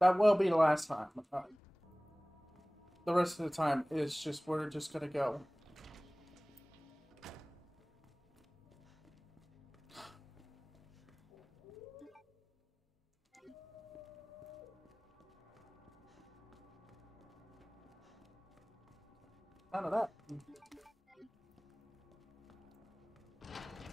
That will be the last time. Uh, the rest of the time is just we're just gonna go.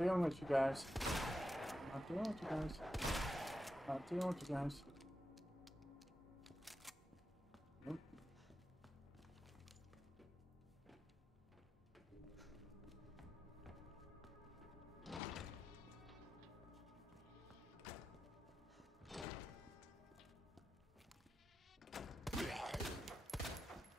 Dealing with you guys. Not dealing with you guys. Not dealing with you guys.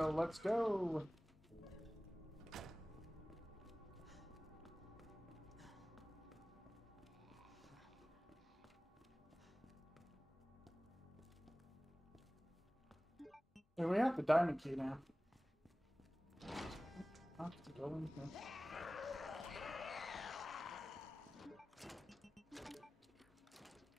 So let's go. We have the diamond key now. Have to go in here.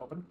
Open.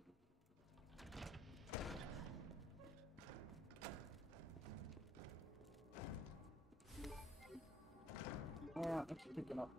Keep picking up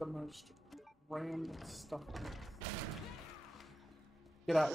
the most random stuff. Get out.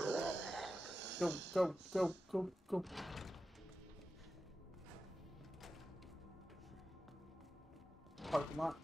Go, go, go, go, go. Parking lot.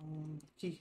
Um, key.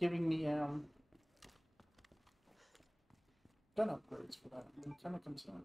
Giving me um gun upgrades for that. I'm kind of concerned.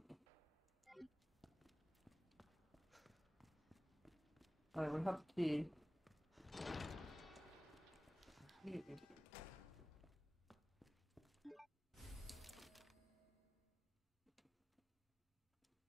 Alright, we have the key.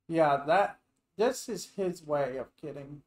Yeah, that this is his way of getting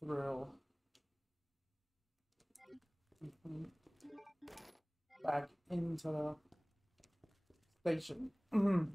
through Mhm. Back into the station. Something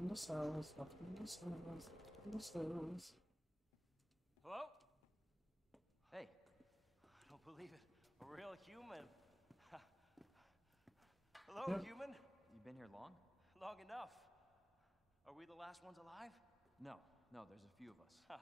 in the cells, something in the cells, something in the cells. Hello? Hey. I don't believe it. A real human. Hello, Yep. human? You been here long? Long enough. Are we the last ones alive? No, no, there's a few of us. Huh.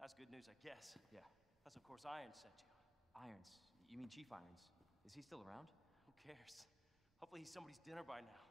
That's good news, I guess. Yeah. That's, of course, Irons sent you. Irons. You mean Chief Irons? Is he still around? Who cares? Hopefully he's somebody's dinner by now.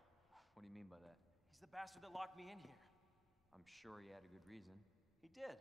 What do you mean by that? He's the bastard that locked me in here. I'm sure he had a good reason. He did.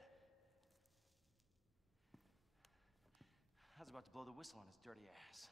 I was about to blow the whistle on his dirty ass.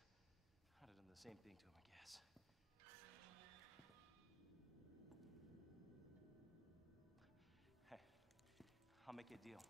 I'd have done the same thing to him, a deal.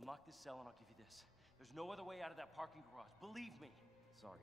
Unlock this cell and I'll give you this. There's no other way out of that parking garage. Believe me. Sorry,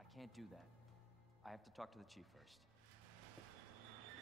I can't do that. I have to talk to the chief first.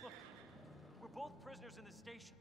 Look, we're both prisoners in this station.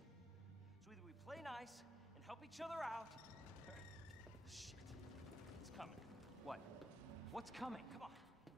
So either we play nice and help each other out, or... Shit. It's coming. What? What's coming? Come on.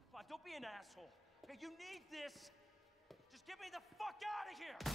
Come on, don't be an asshole. Hey, you need this! Just get me the fuck out of here!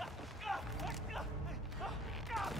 Ah, ah, ah. Oh my god.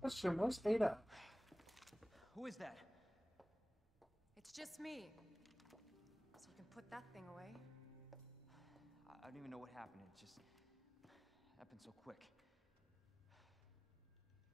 Question, where's Ada? Who is that? It's just me. So you can put that thing away. I, I don't even know what happened. It just happened so quick.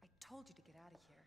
I told you to get out of here.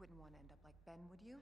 You wouldn't want to end up like Ben, would you?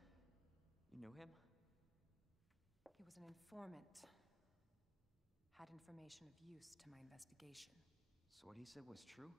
You knew him? He was an informant. Had information of use to my investigation. So what he said was true?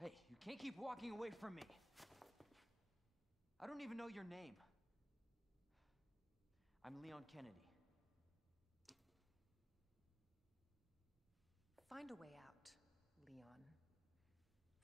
Hey, you can't keep walking away from me. I don't even know your name. I'm Leon Kennedy. Find a way out, Leon.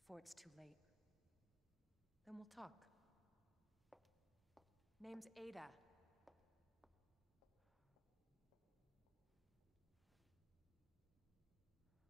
Before it's too late. Then we'll talk. Name's Ada.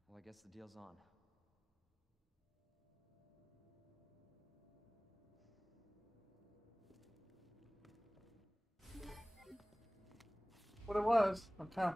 Well, I guess the deal's on. What it was? Okay.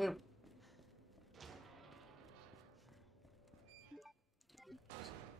You.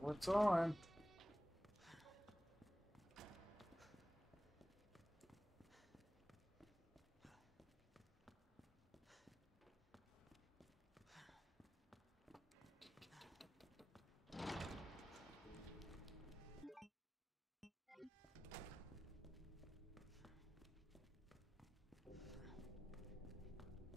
What's on?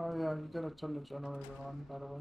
Oh yeah, you gotta turn the generator on, by the way.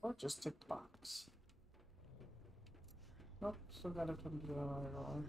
Or just take the box. Nope, still gotta turn the generator on.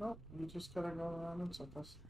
Nope, you just gotta go around in circles. Six.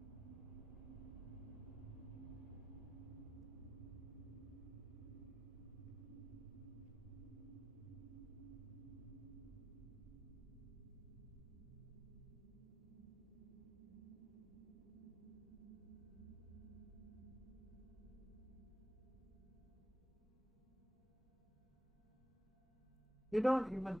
You don't even.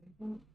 they don't-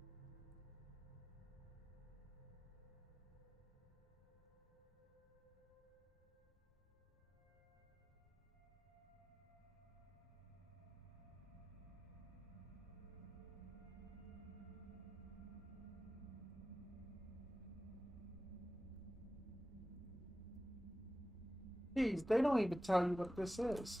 Jeez, they don't even tell you what this is.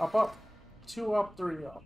Up, up. Two up, three up.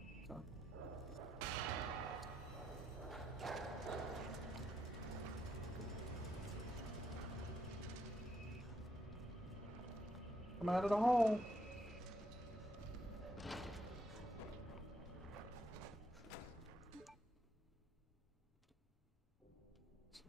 Come out of the hole.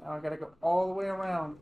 Now I gotta go all the way around.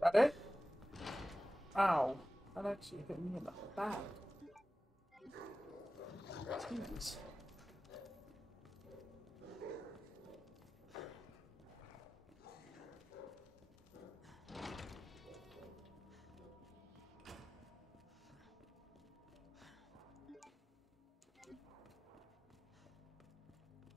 That it? Ow. That actually hit me in the back. Jeez.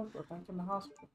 Look, we're back in the hospital.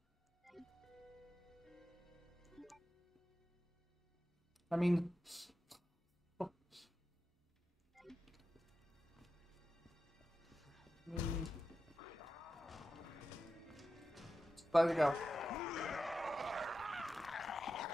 I mean, oh. Let it go.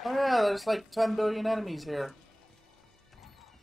Oh yeah, there's like 10 billion enemies here.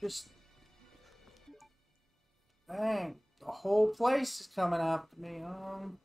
Just... Dang, the whole place is coming after me. Um...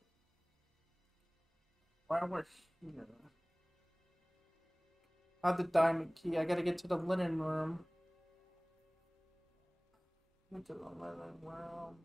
While we're here... I have the diamond key. I gotta get to the linen room. Get to the linen room.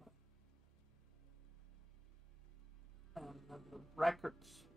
And the records.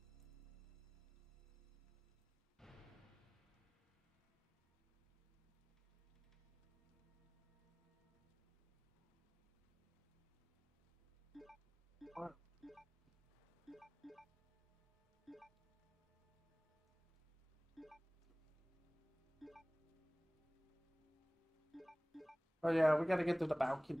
Oh yeah, we gotta get to the balcony.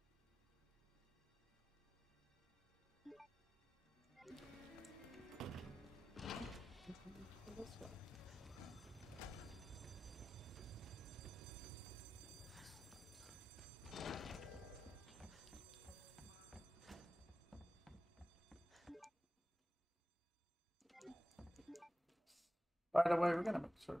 By the way, we're gonna make sure.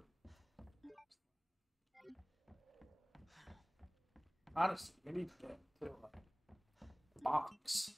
Honestly, we need to get to a box.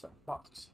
So, box.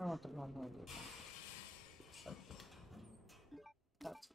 I want the wrong way That's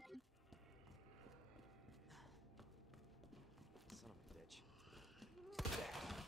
Son of a bitch.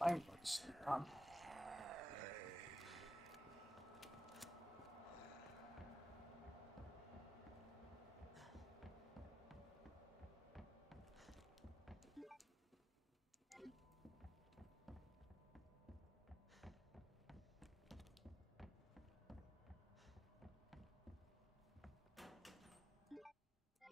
fine. Um,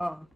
Oh.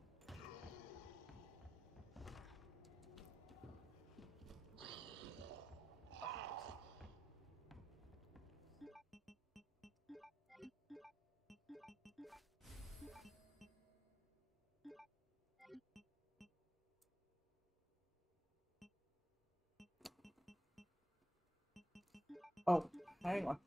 Oh, hang on.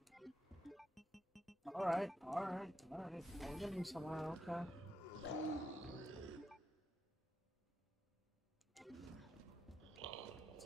Alright, alright, alright. We're getting somewhere, okay.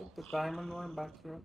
Take the diamond one back here.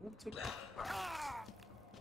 We'll take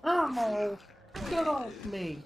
Ammo! Get off me!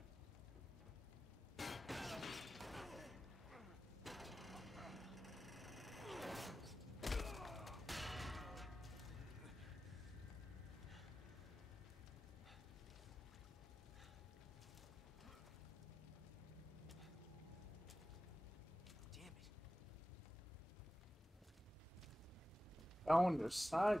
On your side,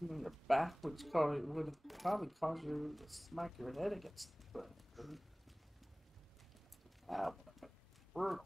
you in your back, which would probably cause you to smack your head against the. That would have been brutal.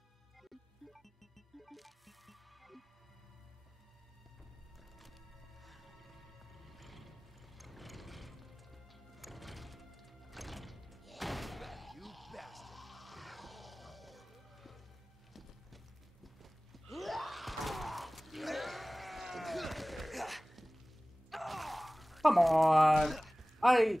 Come on! I...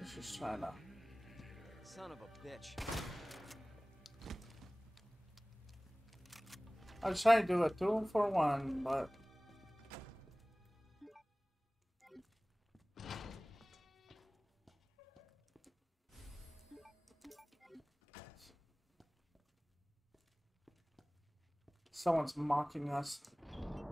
was just trying to... Son of a bitch. I was trying to do a two for one, but... Someone's mocking us.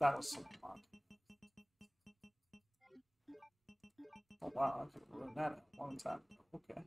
That was so mock. Oh wow, I could have ruined that at one time. Okay.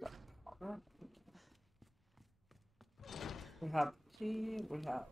Got powder. We have key, we have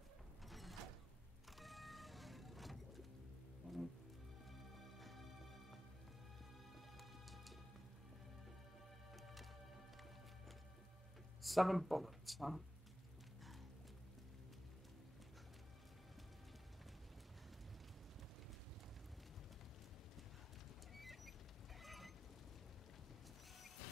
seven bullets, huh?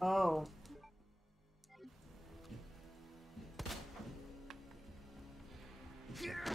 Oh.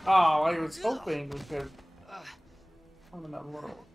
Oh, I was hoping we could find another little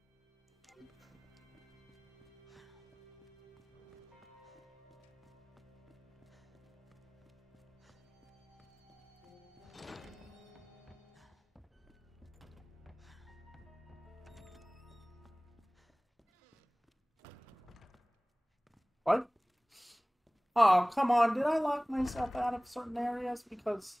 Oh, come on. Did I lock myself out of certain areas? Because...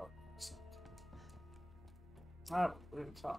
Oh. That was really tough.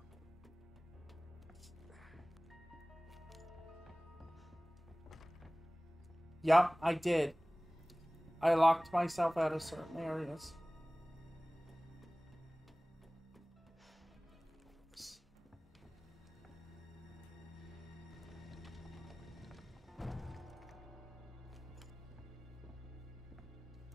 Yep, I did. I locked myself out of certain areas.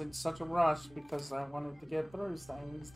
In such a rush because I wanted to get through things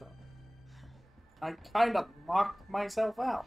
I kind of locked myself out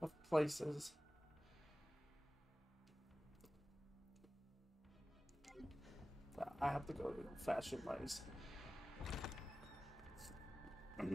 of places. But I have to go to the fashion ways.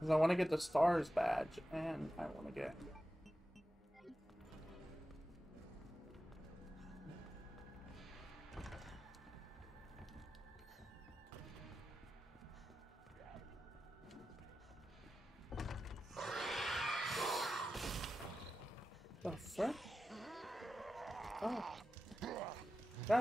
Because I want to get the stars badge and I want to get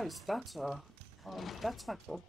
Guys, that's uh, um, that's not cool.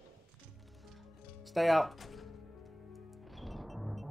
Stay out.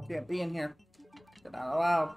Can't be in here. You're not allowed.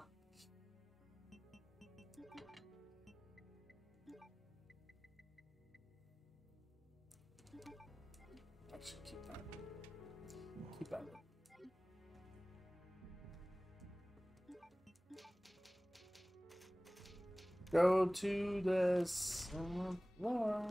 Go to the seventh floor.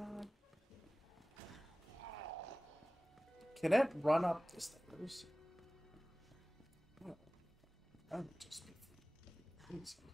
Can it run up the stairs? No. That would just be easy.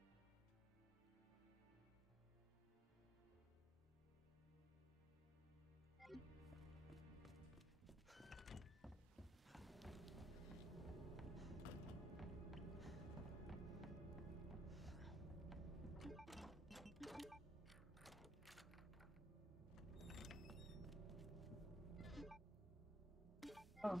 Oh.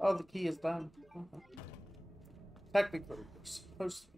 Oh, the key is done. Okay. Technically, we're supposed to.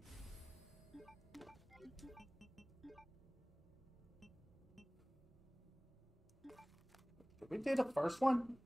Did we do the first one?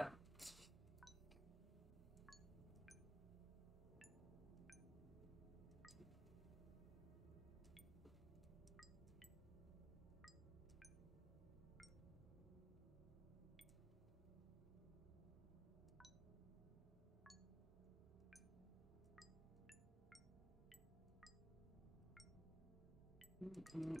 Mm-mm.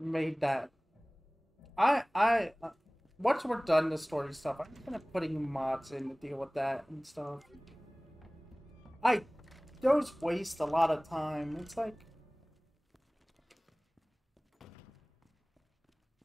Made that. I I uh, once we're done the story stuff, I'm kind of putting mods in to deal with that and stuff. I those waste a lot of time. It's like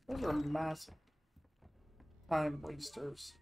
those are massive time wasters.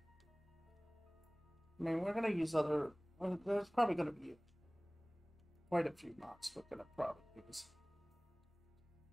I mean, we're gonna use other. well, There's probably gonna be quite a few mods we're gonna probably use.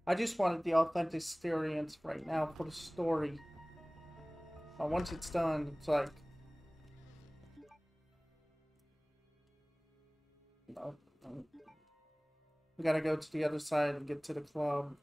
I just wanted the authentic experience right now for the story. But once it's done, it's like. We gotta go to the other side and get to the club.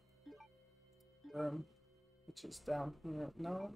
Which is down here. No.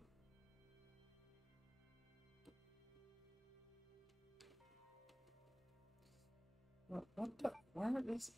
What, what the? Where is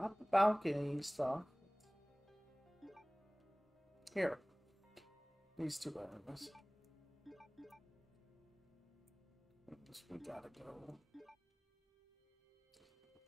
Not the balcony stuff. Here. These two. Guess We gotta go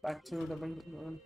back to the main room.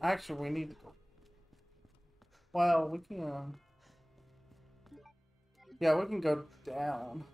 Actually, we need to go. Well, we can. Uh, yeah, we can go down.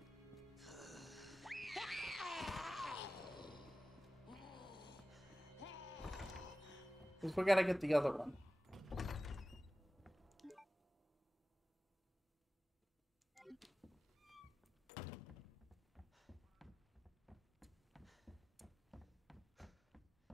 Because we gotta get the other one.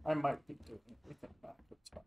I might be doing everything backwards. but-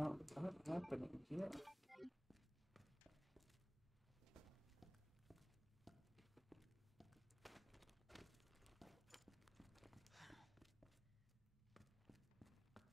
Wow, what's happening here?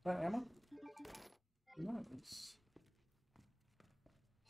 That ammo? Nice.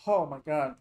Oh my god.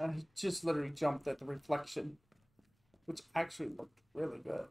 I just literally jumped at the reflection. Which actually looked really good.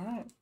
Alright.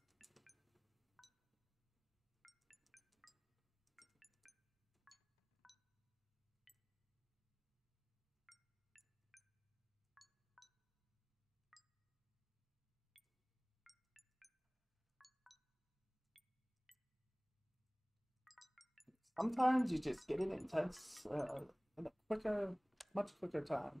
Sometimes you just get it intense uh, in a quicker, much quicker time.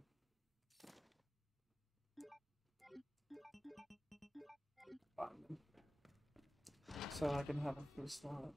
So I can have a free slot.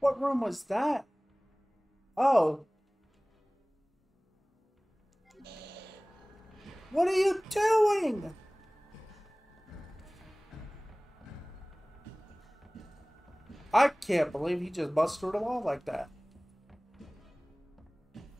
What room was that? Oh. What are you doing? I can't believe he just busted through the wall like that.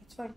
It's like...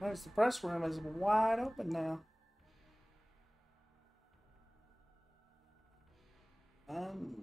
Nice, the press room is wide open now. Um...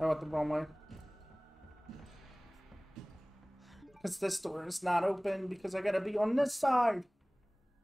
I went the wrong way. Because this door is not open because I gotta be on this side.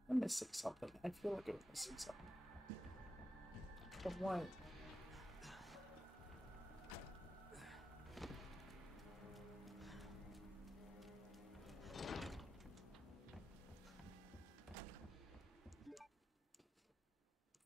I'm missing something. I feel like I'm missing something. But what?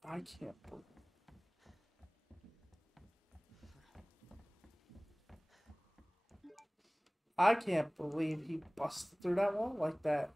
I can't believe I can't believe he busted through that wall like that.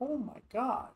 Oh my god.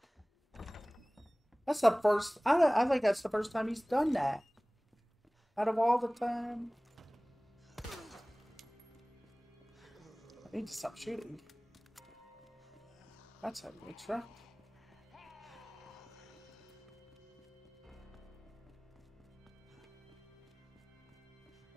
That's the first, I, I think that's the first time he's done that. Out of all the time. I need to stop shooting. That's how you attract.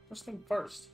First thing first.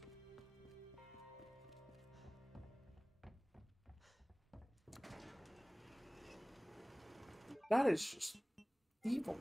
That is just evil.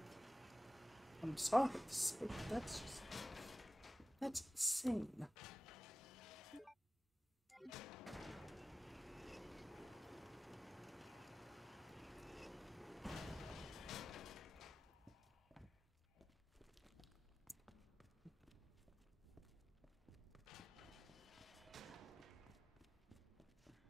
I'm sorry to say, that's just... That's insane.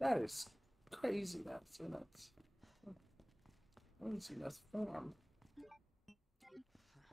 That is craziness in its craziness form.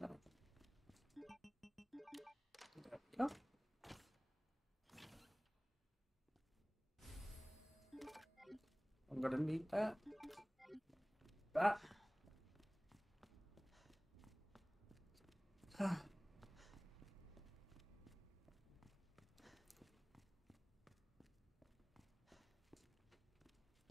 No. There we go. I'm gonna need that. That.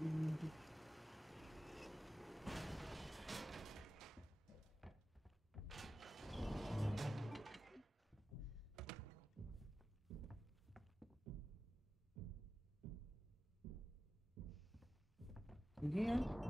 Yeah,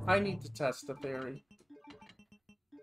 I need to test the theory.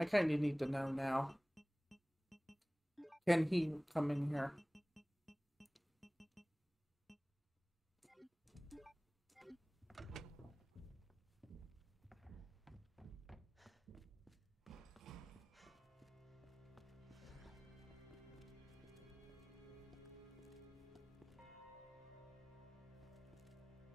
I kind of need to know now. Can he come in here?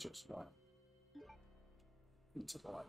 Just went into the library.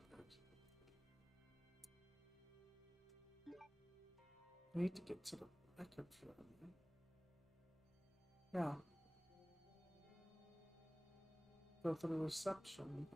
I need to get to the record room. Yeah. Go through the reception.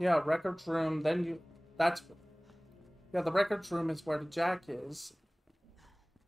Yeah, records room, then you that's yeah, the records room is where the jack is.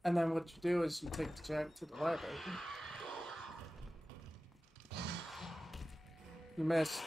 And then what you do is you take the jack to the library. You missed.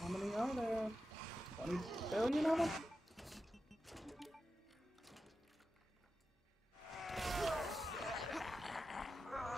How many are there? 20 billion of them?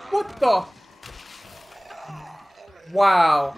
What the? Wow.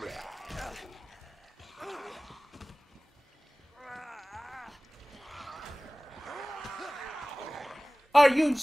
Are you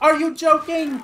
are you joking?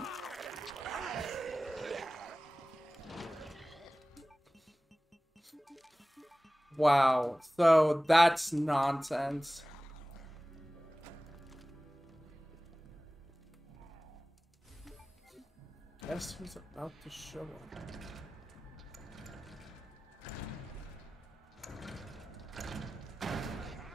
Wow. So that's nonsense. Guess who's about to show up?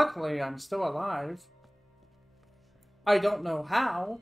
Luckily, I'm still alive. I don't know how,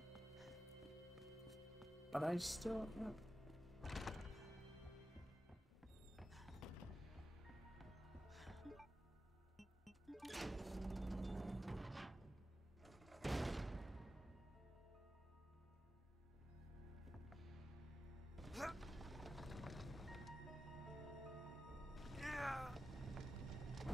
but I still am.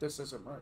This isn't right.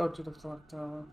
Go to the clock tower.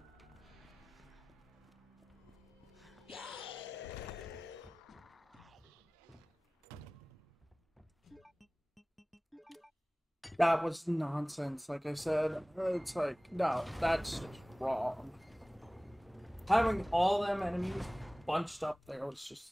That was nonsense, like I said. It's like, no, that's just wrong. Having all them enemies bunched up there was just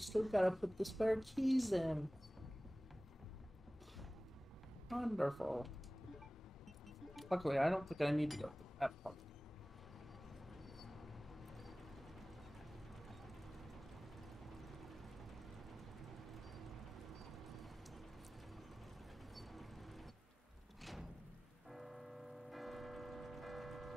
still gotta put the spare keys in. Wonderful. Luckily, I don't think I need to go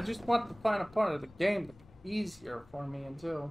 I just want the final part of the game to be easier for me until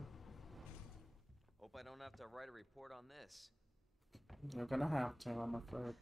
Hope I don't have to write a report on this. you're gonna have to, I'm afraid.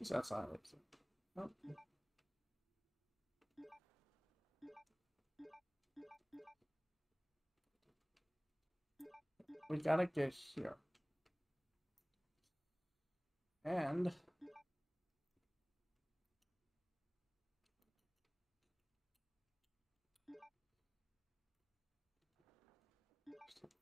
He's outside. Oh. We gotta get here. And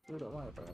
Food away, bro.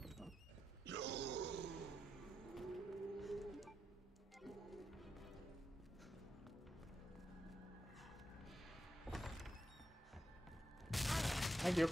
Thank you.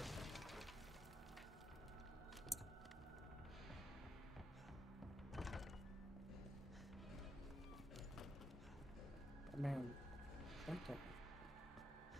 Man.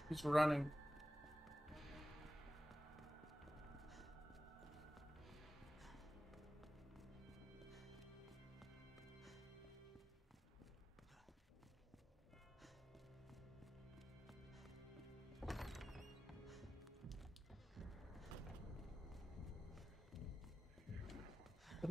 He's running.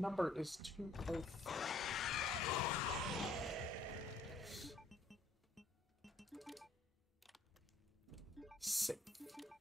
Number is 204. Safe.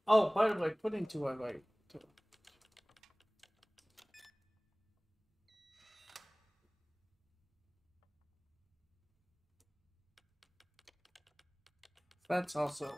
Oh, by the way, put in 208. Two. That's also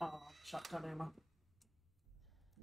uh, shotgun ammo.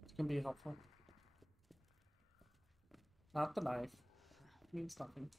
It can be helpful. Not the knife. It Means nothing.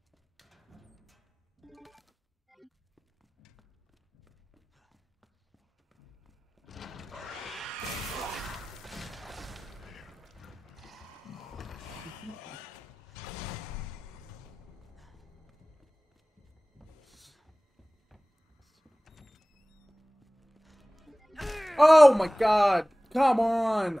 Oh my god! Come on!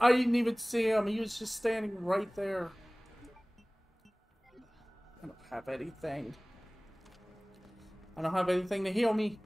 I didn't even see him. He was just standing right there. I don't have anything. I don't have anything to heal me.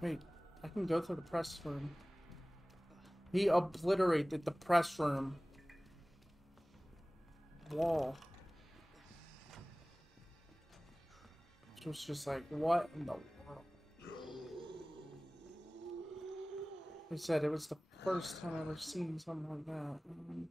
Wait, I can go through the press room. He obliterated the press room wall. It was just like, what in the world? They said it was the first time I ever seen something like that. Um,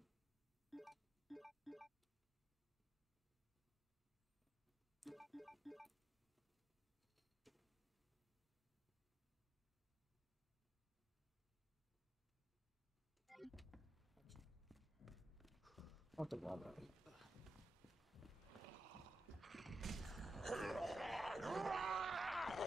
the wrong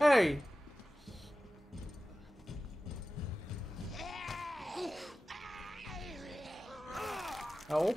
Hey! Help?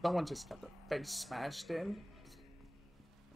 Someone just got their face smashed in.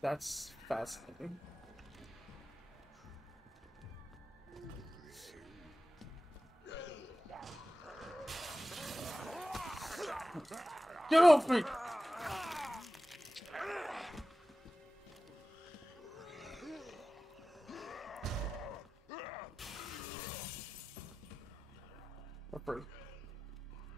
That's fascinating. Get off me!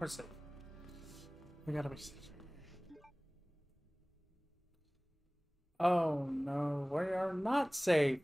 We're. We gotta be safe. Oh no, we are not safe.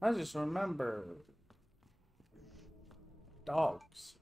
I just remember. dogs.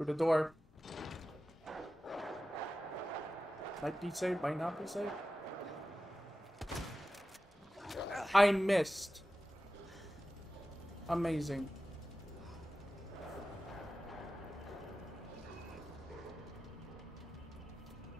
Through the door. Might be safe, might not be safe. I missed. Amazing.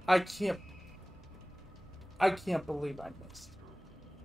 I can't. I can't believe I missed.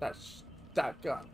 That's that gun.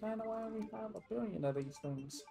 Kind of why we have a billion of these things.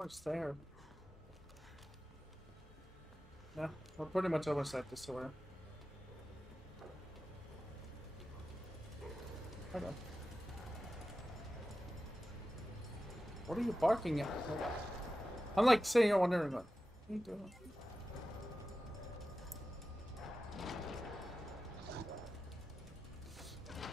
Almost there. Yeah, we're pretty much almost at the sewer. Hold on. What are you barking at? I'm like sitting here wondering what, what are you doing?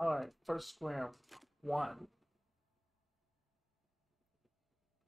Alright, first square. One.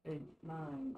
Eight, nine.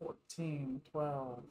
Fourteen, twelve.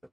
Six.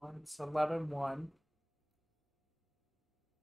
One, it's eleven, one.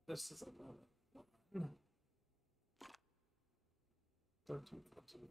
This is eleven. one. 13, 14.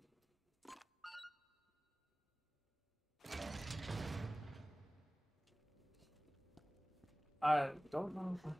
I don't know if I...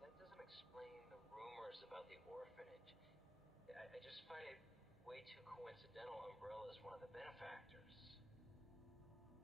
That doesn't explain the rumors about the orphanage. I, I just find it way too coincidental Umbrella's one of the benefactors.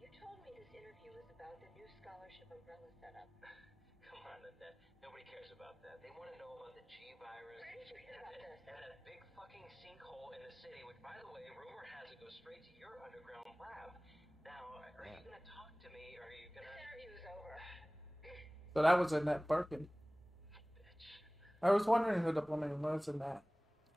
You told me this interview was about the new scholarship umbrella setup. Come on, Annette. Nobody cares about that. They want to know about the G virus. Where did you hear about this? and that big fucking sinkhole in the city, which, by the way, rumor has it goes straight to your underground lab. Now, are you going to talk to me, or are you going This to... interview is over. So that was Annette Birkin. Bitch. I was wondering who the woman was in that.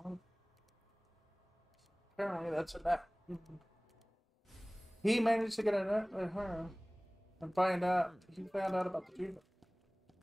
Um, Apparently that's Annette. He managed to get Annette with her and find out, he found out about the Juva.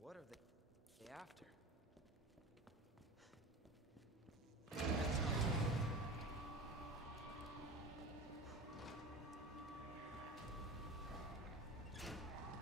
What are they, they after?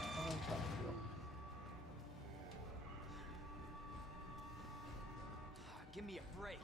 Give me a break.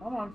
Come on.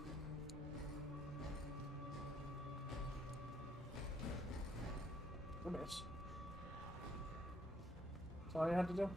That's all you had to do.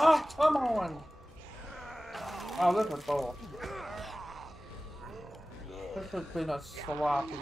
Oh, come on! Oh, look at ball. This has been a sloppy.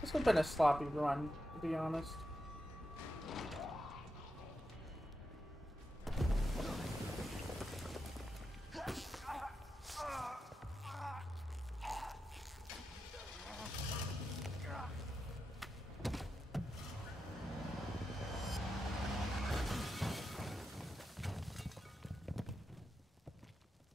This has been a sloppy run, to be honest.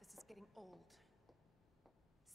This is getting old.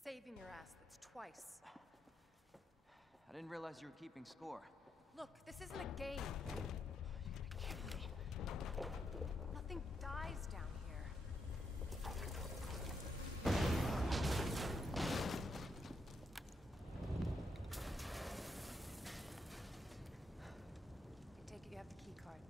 Saving your ass, that's twice. I didn't realize you were keeping score. Look, this isn't a game. Nothing dies down here. I take it you have the key card.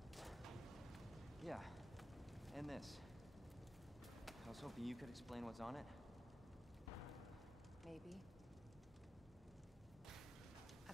Yeah. And this. I was hoping you could explain what's on it. Maybe.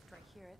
After I hear it.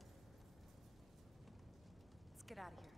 Let's get out of here.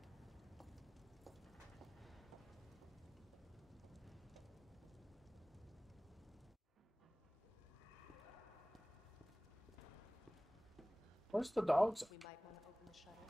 Where's the dogs? We might want to open the shutter.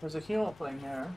There's a heal thing there.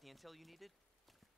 Is the intel you needed?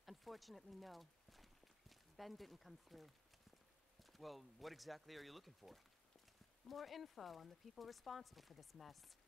Unfortunately, no. Ben didn't come through. Well, what exactly are you looking for? More info on the people responsible for this mess.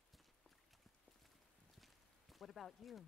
What about you?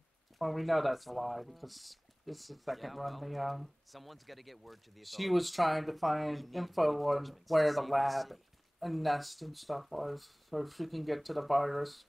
Well, we know that's a lie because this is the second Yeah, run. The um, Someone's got to get word to the authorities. she was trying to find info on where the lab and nest and stuff was, so she can get to the virus.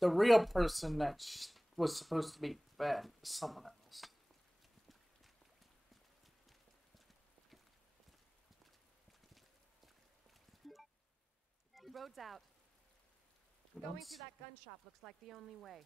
The real person that sh- was supposed to be bad someone else. Road's out. We Going through that gun shop looks like the only way.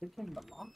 Picking the lock.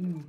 Mm.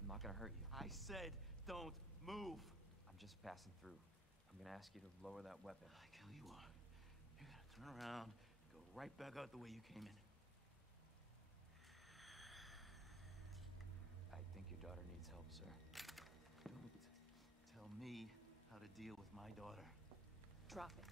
I'm not gonna hurt you. I said don't move. I'm just passing through. I'm gonna ask you to lower that weapon. Like hell you are. You're gonna turn around, and go right back out the way you came in. I think your daughter needs help, sir. Don't tell me how to deal with my daughter. Drop it.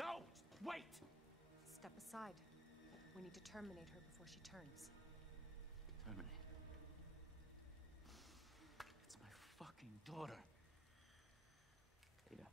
No! Wait! Step aside. We need to terminate her before she turns. Terminate. It's my fucking daughter. Ada.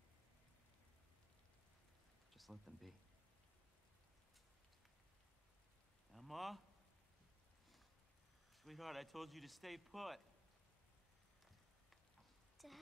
Just let them be. Emma? Sweetheart, I told you to stay put. Daddy?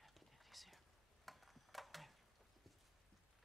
Daddy's here. Come here.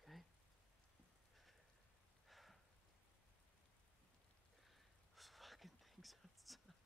Okay? Those fucking things outside.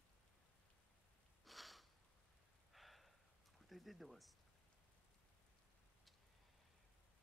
What they did to us.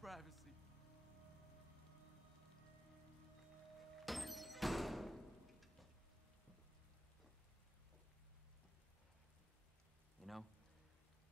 privacy. You know,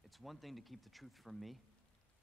it's one thing to keep the truth from me,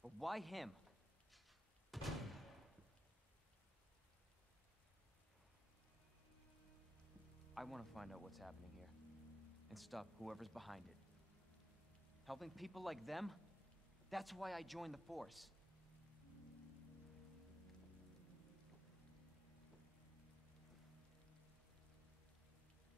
but why him? I want to find out what's happening here and stop whoever's behind it. Helping people like them? That's why I joined the Force.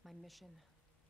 My mission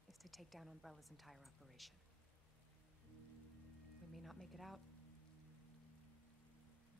is to take down Umbrella's entire operation. We may not make it out.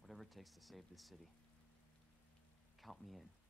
Whatever it takes to save this city. Count me in.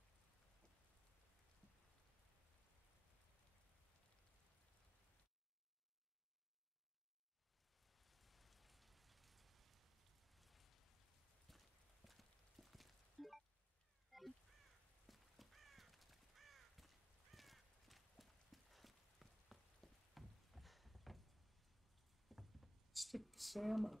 Stick Sam. up.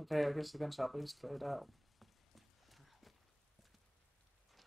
Okay, I guess the gun shop is cleared out.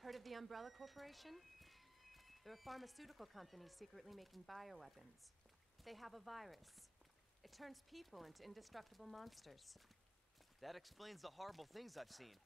Heard of the Umbrella Corporation? They're a pharmaceutical company secretly making bioweapons. They have a virus. It turns people into indestructible monsters. That explains the horrible things I've seen.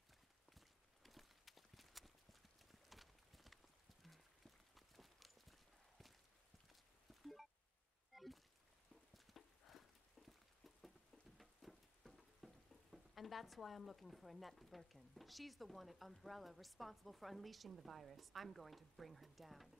That's why I'm looking for Annette Birkin. She's the one at Umbrella responsible for unleashing the virus. I'm going to bring her down.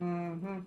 Mm-hmm.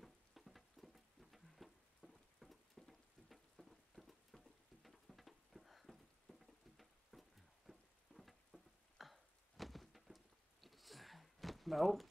Nope.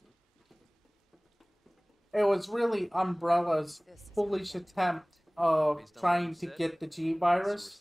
It was really Umbrella's foolish attempt of Based on what trying to get the G Sewer virus.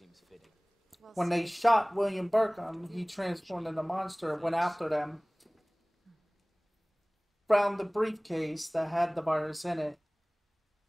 Seems fitting. Well When they shot William Birkin, he transformed into a monster, and went after them, found the briefcase that had the virus in it,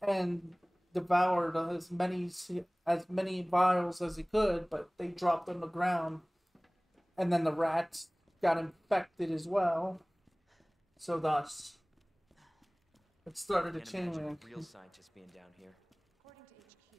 and devoured as many as many vials as he could. But they dropped on the ground, and then the rats got infected as well. So thus, it started a Can't chain reaction. real scientists being down here. According to HQ,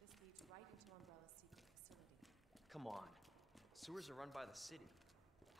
this leads right into Umbrella's secret facility. Come on. Sewers are run by the city.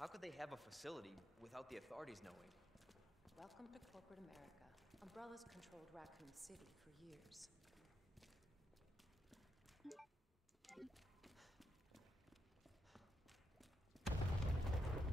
How could they have a facility without the authorities knowing? Welcome to corporate America. Umbrella's controlled Raccoon City for years.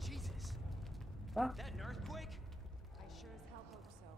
Jesus! Huh? That an earthquake? I sure as hell hope so.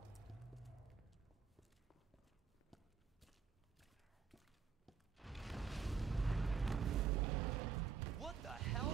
What the hell?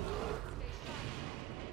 Stay sharp.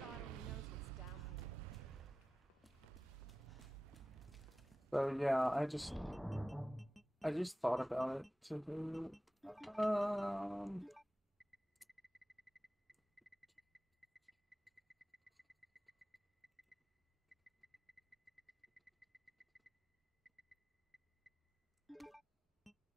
God only knows what's down here. So yeah, I just I just thought about it to um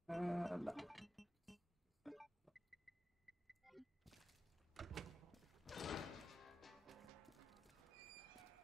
and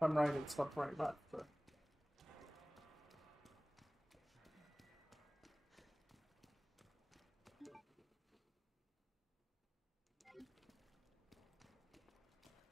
I'm right, it's left, right, left, but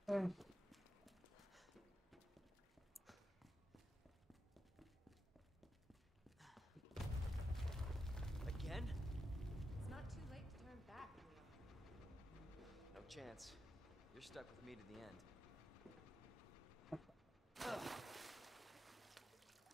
Mm. Again? It's not too late to turn back, Leon. No chance. You're stuck with me to the end.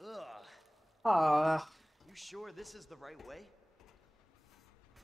Ugh. Aww. You sure this is the right way?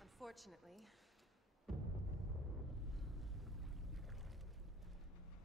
Unfortunately,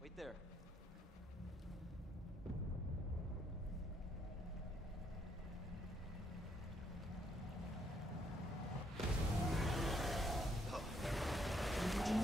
Wait there.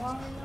my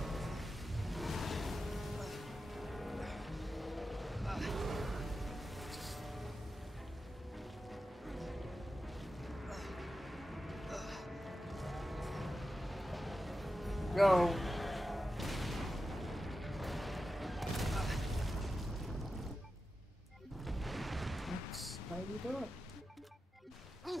Do it.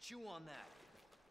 Chew on that,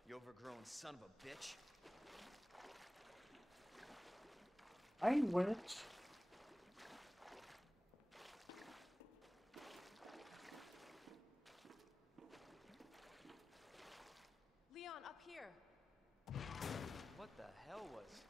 you overgrown son of a bitch. I witch. Leon, up here. What the hell was...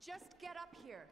Just get up here.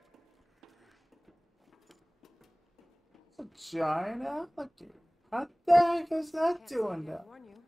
It's a giant alligator. What the heck is that Can't doing I didn't there? you.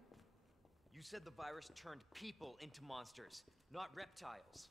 You said the virus turned people into monsters, not reptiles.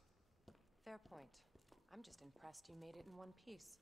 Fair point. I'm just impressed you made it in one piece.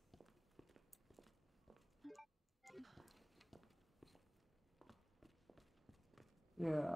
Yeah.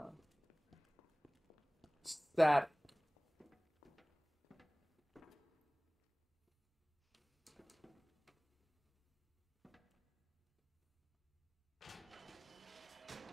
Static.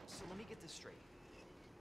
So let me get this straight.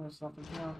There's nothing here.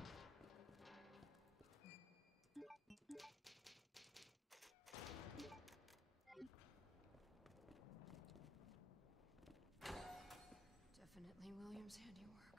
Definitely William's handiwork.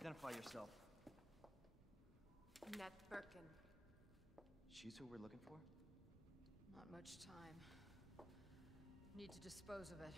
Identify yourself. Annette Birkin. She's who we're looking for? Not much time. Need to dispose of it.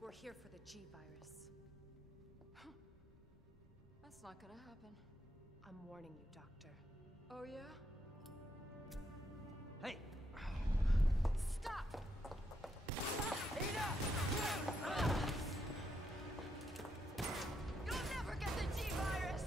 We're here for the G virus. That's not gonna happen. I'm warning you, Doctor. Oh yeah? Hey! Stop! You'll never get the G virus!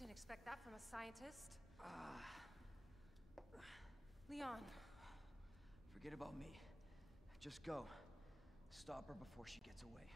Didn't expect that from a scientist. Ah. Leon, Forget about me. Just go. Stop her before she gets away.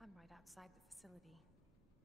I'm right outside the facility,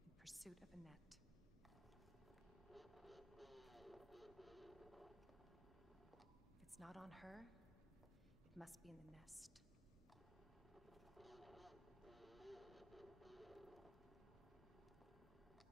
in pursuit of Annette. If it's not on her, it must be in the nest.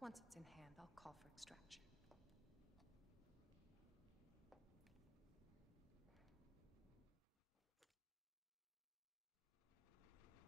Once it's in hand, I'll call for extraction.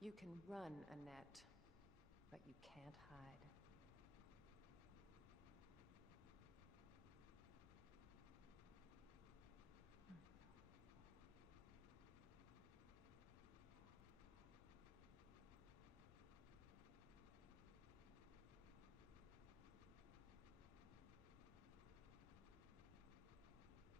You can run, Annette, but you can't hide.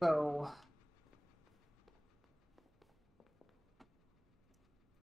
So